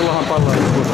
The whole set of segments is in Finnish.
Sullahan pallo ei kuusi.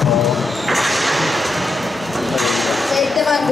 Seitsemän.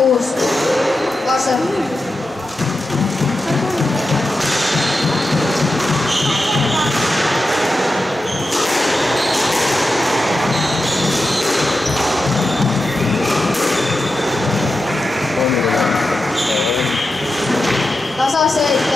Vasen. Tasa seitsemän.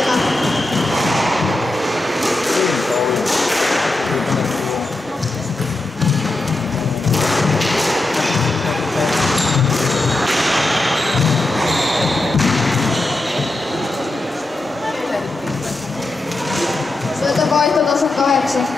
zeggen.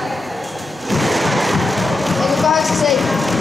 En de paard is zeker.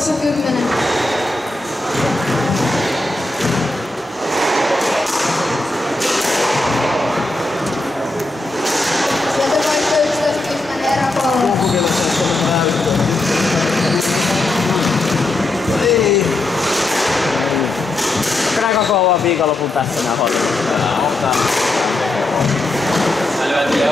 色から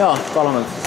Joo, kolmelta. 12-11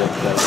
jutteella.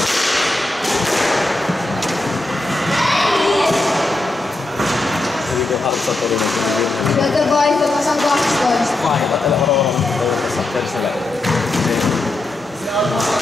Elikö Hartsa todinen tuli virhe? Syötevaihto tasan 12. Vaihda, älä varo varo, varo tässä persellä. Syötevaihto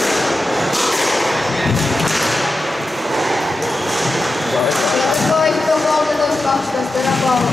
13-12 eräpallo.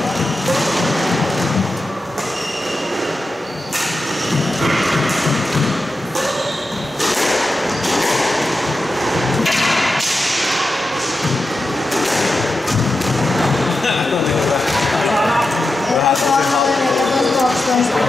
Vähän tosi halpa. 14-12.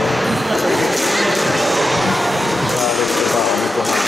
Tää nyt tota on nyt vähän.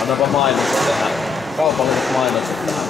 Annapa mainokset tähän. Kaupalliset mainokset tähän.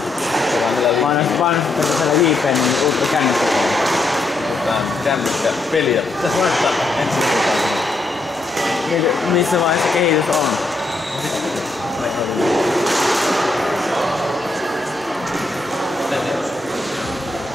Sekä millä Mainostat mainostat tällä JP, niin uutta kännykkäkoon. liitetään kännykkä peliä. Pitäis laittaa ensin tota. Missä vaiheessa kehitys on?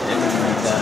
En mitään.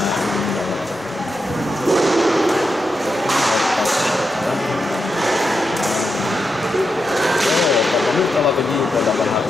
Joo, kato, nyt aloitin JPtä vähän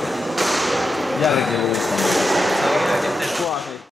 järkiluistamaan. Suosi.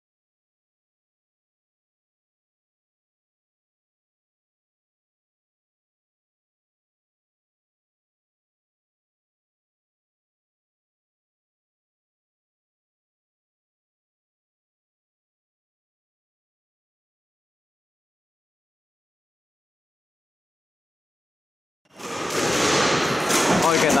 Oikeeta.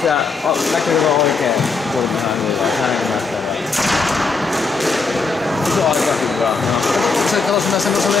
Siellä, o- näkyykö tuo oikea kulma ihan hyvin näyttää vai? Se on aika hyvä. Se, kato sinä semmoiselle...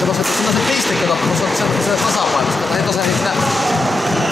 Kato se, sinä se piste, kato, kun se on se, se tasapainossa. Kato, hei tosiaan sinä...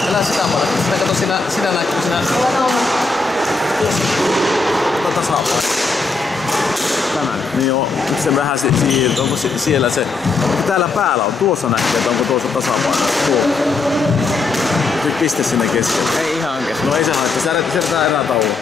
Älä sitä paljon. Sinä kato, sinä, sinä näkyy sinä... Kato tasapaino. Tämän. Niin joo, nyt se vähän si- siirtyy. Onko si- siellä se... Täällä päällä on. Tuossa näkyy, että onko tuossa tasapaino. Tuo. Nyt piste sinne keskelle. Ei ihan kesken. No ei se haittaa. Säädetään säädetään erätauolla.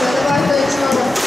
Syötevaihto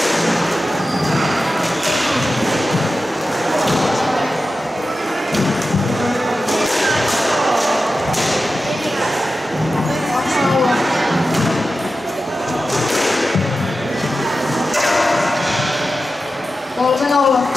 Kolme nolla. Syötevaihto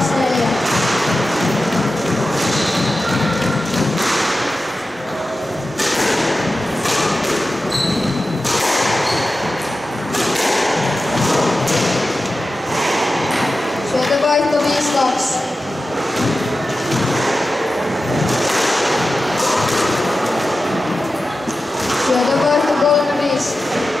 Еще добавь футбола на месте.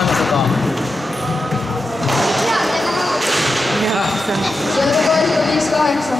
Mitä seuraavaksi mainostetaan? Jaa, se Syötövoitto 5-8.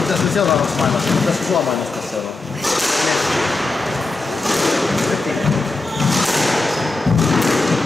Mitäs nyt seuraavaksi mainostetaan? Pitäisikö sua mainostaa seuraavaksi?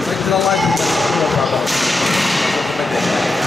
Kaikki sillä laittaa ruokaa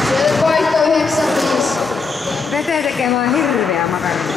Syötövoitto 9-5. Vete tekemään hirveä makaronia.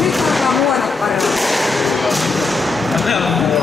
Nyt alkaa huonot paremmin.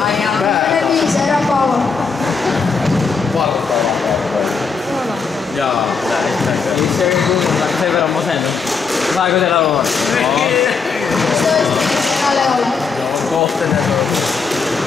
Ai jaa. 10-5 eräpallo. Vartaalla. Jaa, Ei se ei kuulosta sen verran masennut. Saiko teillä luoda? 11-5 eräleolle. kohtelen se on.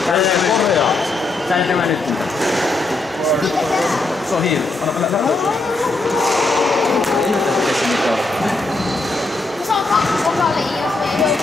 Säädetään me- Korea. Säädetään mä nyt. Se on hiili. Anna, anna, anna. Ihmettä, miten se mitä on. Se on kaksi pokalia, jos me ei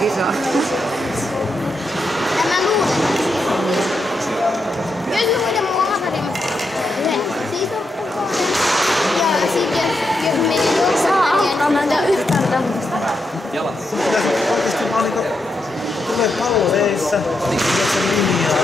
kisaa. Tämä luulen. Jos niin siitä on pokalia. Ja sitten jos, jos me ei ole saa auttaa näitä yhtään tämmöistä. Jalat. Pitäisi oikeesti vaan niinku tulee pallo eessä, niin se linjaa.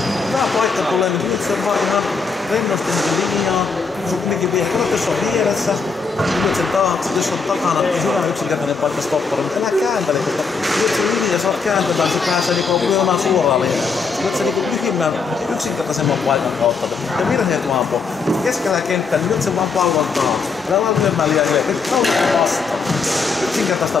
Hyvä paikka tulee, niin nyt se on vaan ihan rennosti linjaa. Sun kumminkin vie, kato jos on vieressä, niin lyöt sen taakse, jos on takana, niin hyvä yksinkertainen paikka stoppari, mutta älä kääntele, koska lyöt sen linjaa, saat kääntämään, se pääsee niinku lyömään suoraan linjaan. Lyöt sen niinku lyhimmän, yksinkertaisemman paikan kautta. Ja virheet vaan po. Keskellä kenttää, niin lyöt sen vaan pallon taakse. Älä vaan lyömään liian hiljaksi, nyt kautta vastaan. Yksinkertaista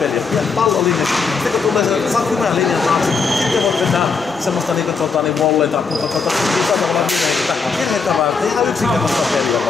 peliä. Ja pallo linjassa. Sitten kun tulee se, saat hyvän linjan taakse, sitten voit vetää semmoista niinku tota niin volleita, mutta tota, mitä tavallaan virheitä. Virheitä vaan, ihan yksinkertaista peliä.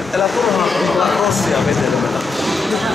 Et Älä turhaan niinku crossia vetelemätä.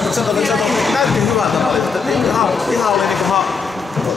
Mutta se, se näytti hyvältä että Ihan, ihan oli niinku ha,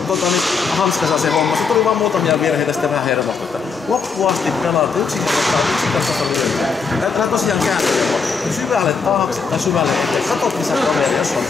tota, niin, hanskassa se homma. Se tuli vaan muutamia virheitä sitten vähän hermosta. Että loppuun asti pelaat yksinkertaista, yksinkertaista lyöntiä. Älä tosiaan vaan syvälle taakse tai syvälle eteen. Kato missä kaveri, jos on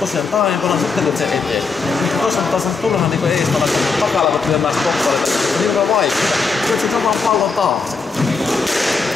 tosiaan taaempana, sitten lyöt sen eteen. Mutta toisaalta taas on turhaan niin eestona, kun takalavat lyömään stoppareita. Se on hirveän vaikeaa. Lyöt sen saman pallon taakse.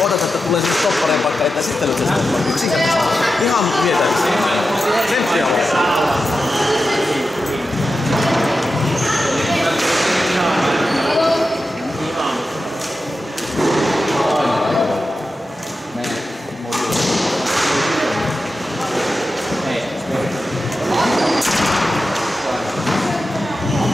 Odotat, että tulee sinne stoppareen paikka eteen, sitten lyöt sen stopparin. Yksinkertaisesti. Ihan vietävästi. Senttiä on.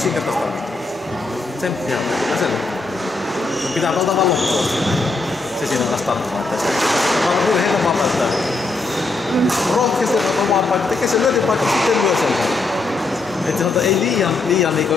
Yksinkertaista. Tsemppiä. Kyllä se Pitää valta vaan loppuun. Se siinä taas tarkoittaa. Että on kyllä heitä vaan päättää. Rohkeasti omaa paikkaa. Tekee sen lyöntipaikan, sitten lyö sen. Että sanotaan, ei liian, liian niinku,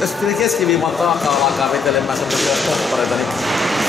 jos sinne keskiviivan taakka alkaa vetelemään semmoisia toppareita, niin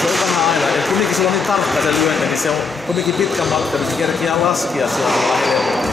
se on vähän aina. Et kumminkin sulla on niin tarkka se lyönti, niin se on kumminkin pitkä matka, niin se kerkeää laskea vähän helpommin.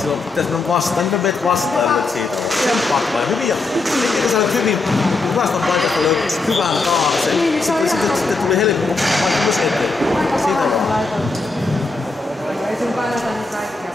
Silloin pitäisi mennä vastaan, niin me menet vastaan ja lyöt siitä. Tsemppaat vaan. Hyviä, niin kun sä olet hyvin, hyvästä paikasta löytyy hyvän taakse. Sitten, sitten, sitten tuli helppo paikka myös eteen. Siitä vaan. Ei sun kannata nyt kaikkea.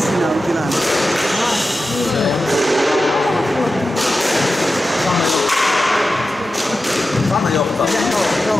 Siinä on tilanne. Johtaa. Joo, joo.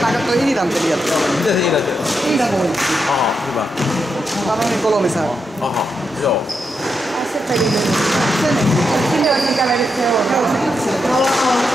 Mä katsoin Iidan peliä tuolla. Miten se Iida tekee? Iida voitti. Aha, hyvä. Mä menin kolmiseen. Aha, joo. Se peli meni. Se meni. Sinne olisi kävellyt se on. Joo, se yksilö. Nolla nolla.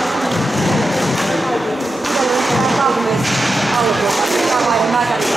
Mitä oli vähän kaunis alku. Tämä vaihe mä kävin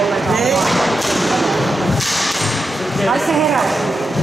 ollenkaan. Ei. Ai se heräsi.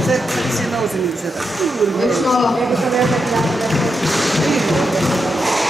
Se, se nousi niin sieltä. Yksi nolla. Eikö se oli jotenkin lähtenyt? Tehdä.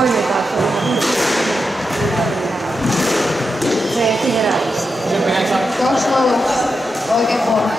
Se toinen taas oli. Se eti heräsi. Kaksi nolla. Oikea puoli.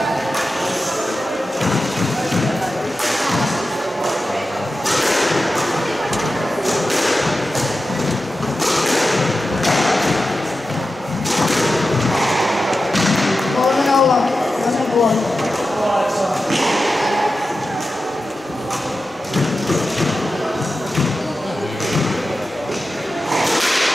Kolme nolla. Vasen puoli. Sieltä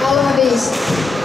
Bola na vez.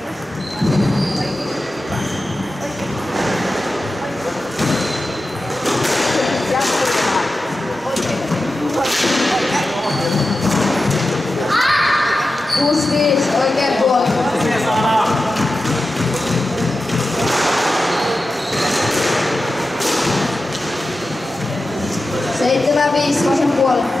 可以，我先过了。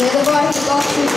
Sieltä vaihtui kaksi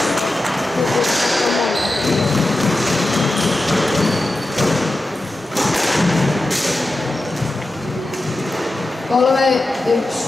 Kolme yksi.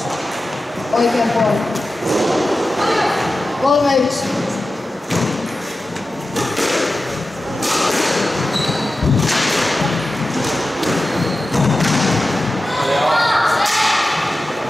Oikein puoli. Kolme yksi.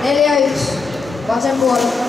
Neljä yksi. Vasen puolelta.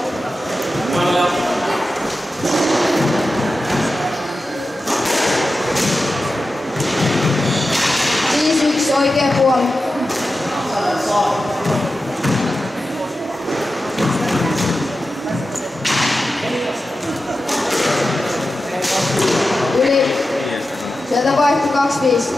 725.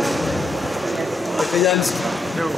Ehkä Jänski. Joo.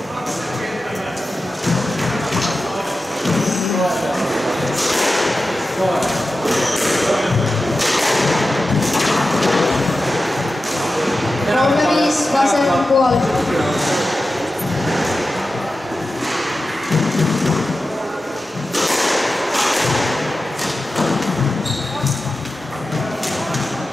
Numero 5, vasen puoli.